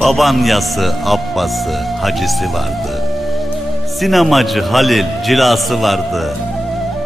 Babanyası, Abbası, hacisi vardı. Sinemacı Halil cilası vardı.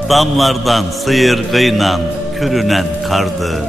Damlardan sıyır kıynan kürünen kardı.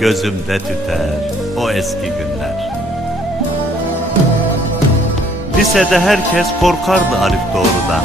Gözümde tüter o eski günler. Lisede herkes korkardı Arif doğrudan.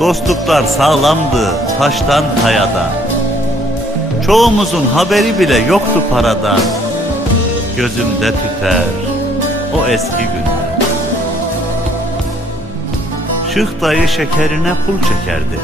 Dostluklar sağlamdı taştan kayadan. Çoğumuzun haberi bile yoktu paradan. Gözümde tüter o eski günler. Şık dayı şekerine pul çekerdi.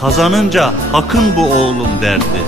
Kazanınca hakın bu oğlum derdi.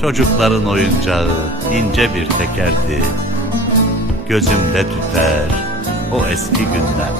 Çocukların oyuncağı ince bir tekerdi. Gözümde tüter o eski günler.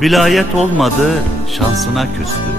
Vilayet olmadı şansına küstü.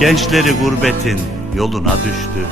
Gençleri gurbetin yoluna düştü.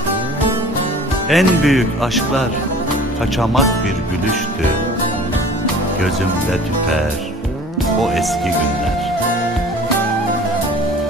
En büyük aşklar kaçamak bir gülüştü. Gözümde tüter o eski günler.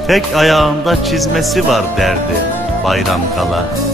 Tek ayağında çizmesi var derdi bayram kala.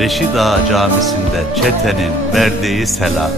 Reşid Ağa camisinde çetenin verdiği selam.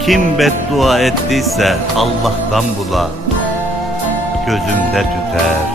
Kim beddua ettiyse Allah'tan bula. Gözümde tüter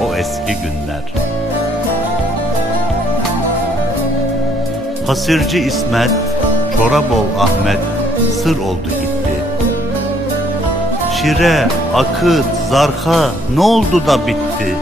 o eski günler. Hasırcı İsmet, Çorabol Ahmet sır oldu gitti. Şire, Akıt, Zarka ne oldu da bitti?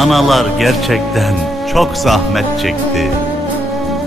Analar gerçekten çok zahmet çekti.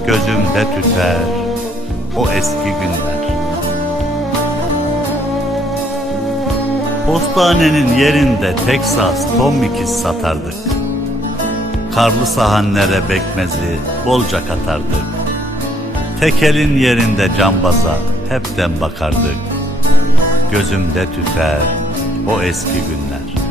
Gözümde tüter o eski günler. Postanenin yerinde Teksas Tommikis satardık. Karlı sahanlere bekmezi bolca katardık. Tekelin yerinde cambaza hepten bakardık. Gözümde tüter o eski günler.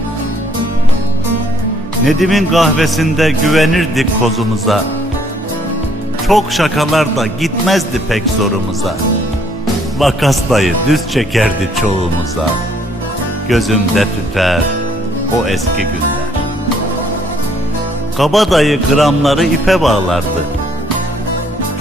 Nedim'in kahvesinde güvenirdik kozumuza. Çok şakalar da gitmezdi pek zorumuza. Vakas dayı düz çekerdi çoğumuza. Gözümde tüter o eski günler. Kabadayı gramları ipe bağlardı.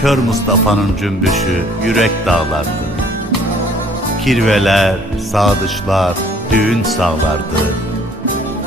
Kör Mustafa'nın cümbüşü yürek dağlardı. Kirveler, sağdışlar düğün sağlardı.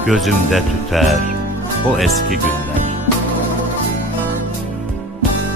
Gözümde tüter o eski günler.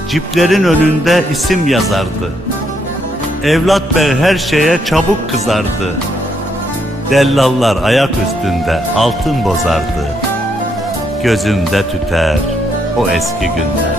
Ciplerin önünde isim yazardı. Evlat bey her şeye çabuk kızardı. Dellallar ayak üstünde altın bozardı. Gözümde tüter o eski günler.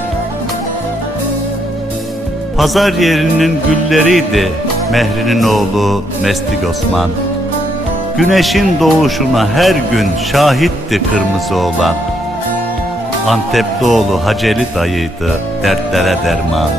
Pazar yerinin gülleriydi Mehri'nin oğlu Mestik Osman. Güneşin doğuşuna her gün şahitti kırmızı olan. Antepli oğlu Haceli dayıydı dertlere derman.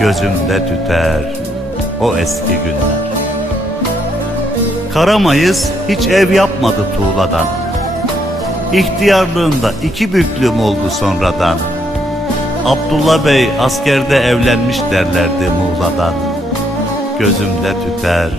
Gözümde tüter o eski günler. Karamayız hiç ev yapmadı tuğladan. İhtiyarlığında iki büklüm oldu sonradan. Abdullah Bey askerde evlenmiş derlerdi Muğla'dan. Gözümde tüter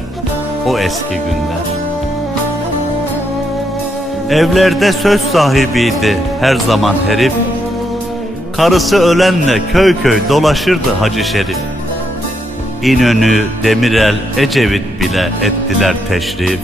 o eski günler. Evlerde söz sahibiydi her zaman herif. Karısı ölenle köy köy dolaşırdı Hacı Şerif. İnönü, Demirel, Ecevit bile ettiler teşrif.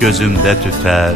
Gözümde tüter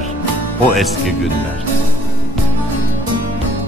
o eski günler.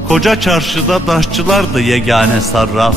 Koca çarşıda daşçılardı yegane sarraf.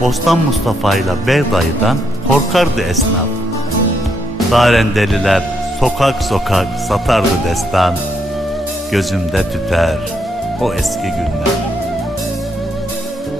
Bostan Mustafa ile Beydayı'dan korkardı esnaf. Darendeliler sokak sokak satardı destan. Gözümde tüter o eski günler.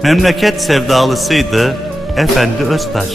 Memleket sevdalısıydı Efendi Öztaş.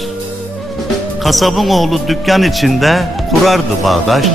Kasabın oğlu dükkan içinde kurardı bağdaş.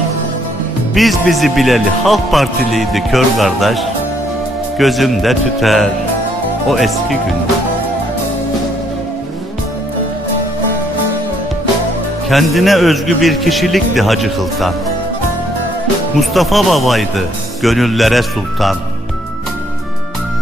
Biz bizi bileli Halk Partiliydi kör kardeş. Gözümde tüter o eski günler. Kendine özgü bir kişilikti Hacı Hıltan. Mustafa babaydı gönüllere sultan.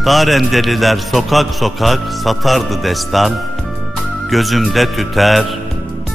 Darendeliler sokak sokak satardı destan. Gözümde tüter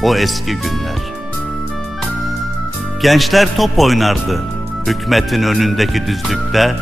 o eski günler. Gençler top oynardı hükmetin önündeki düzlükte.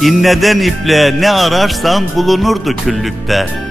İnneden ipliğe ne ararsan bulunurdu küllükte.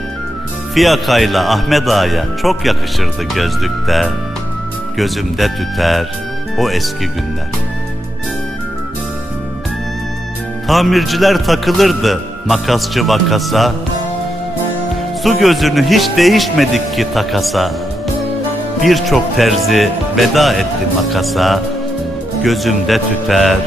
Fiyakayla Ahmet Ağa'ya çok yakışırdı gözlükte. Gözümde tüter o eski günler. Tamirciler takılırdı makasçı vakasa. Su gözünü hiç değişmedik ki takasa. Birçok terzi veda etti makasa. Gözümde tüter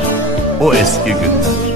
o eski günler.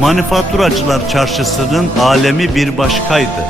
Manifaturacılar çarşısının alemi bir başkaydı.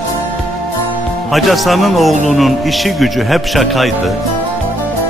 Hacı Hasan'ın oğlunun işi gücü hep şakaydı.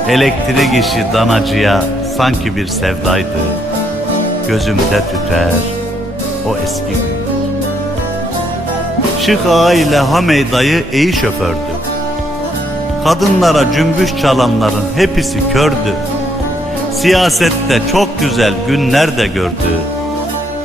Elektrik işi danacıya sanki bir sevdaydı. Gözümde tüter o eski günler. Şık Ağa ile Hamey dayı iyi şofördü. Kadınlara cümbüş çalanların hepsi kördü. Siyasette çok güzel günler de gördü.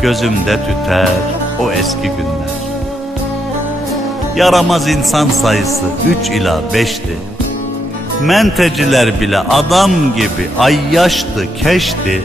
Gözümde tüter o eski günler. Yaramaz insan sayısı üç ila beşti. Menteciler bile adam gibi ayyaştı, keşti.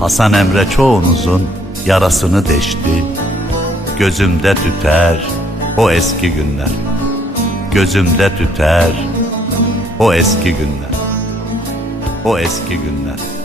Hasan Emre çoğunuzun yarasını deşti. Gözümde tüter o eski günler. Gözümde tüter o eski günler. O eski günler.